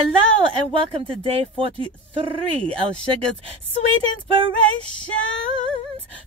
Hello and welcome to day 43 of Shuga's Sweet Inspirations.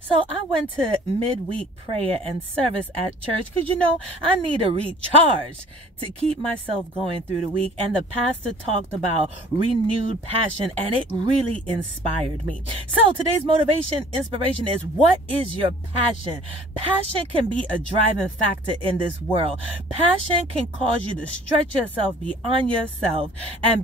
So I went to midweek prayer and service at church because you know I need a recharge to keep myself going through the week. And the pastor talked about renewed passion and it really inspired me. So today's motivation, inspiration is what is your passion? Passion can be a driving factor in this world. Passion can cause you to stretch yourself beyond yourself and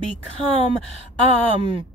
become um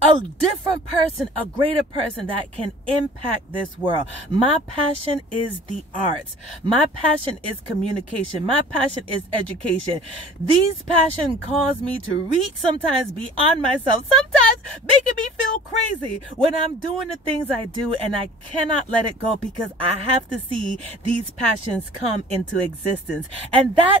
a different person, a greater person that can impact this world. My passion is the arts. My passion is communication. My passion is education. These passions cause me to reach sometimes beyond myself, sometimes making me crazy when I'm doing the things I do and I cannot let it go because I have to see these passions come into existence. And that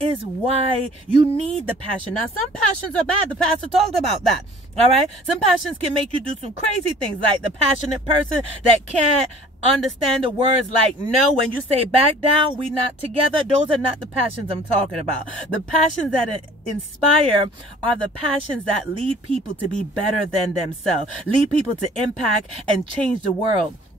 is why you need the passion. Now, some passions are bad. The pastor talked about that. All right. Some passions can make you do some crazy things, like the passionate person that can't understand the words like no when you say back down we not together those are not the passions i'm talking about the passions that inspire are the passions that lead people to be better than themselves lead people to impact and change the world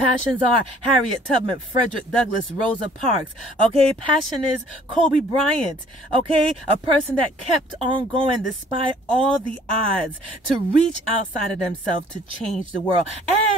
Passions are Harriet Tubman, Frederick Douglass, Rosa Parks. Okay. Passion is Kobe Bryant. Okay. A person that kept on going despite all the odds to reach outside of themselves to change the world.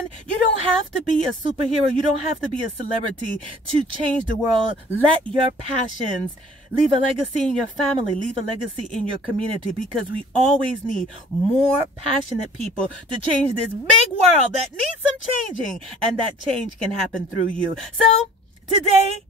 And you don't have to be a superhero. You don't have to be a celebrity to change the world. Let your passions Leave a legacy in your family. Leave a legacy in your community because we always need more passionate people to change this big world that needs some changing. And that change can happen through you. So today,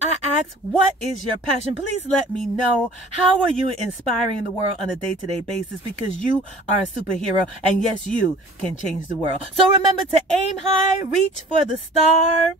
I ask, what is your passion? Please let me know. How are you inspiring the world on a day to day basis? Because you are a superhero, and yes, you can change the world. So remember to aim high, reach for the star.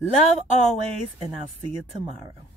Love always, and I'll see you tomorrow.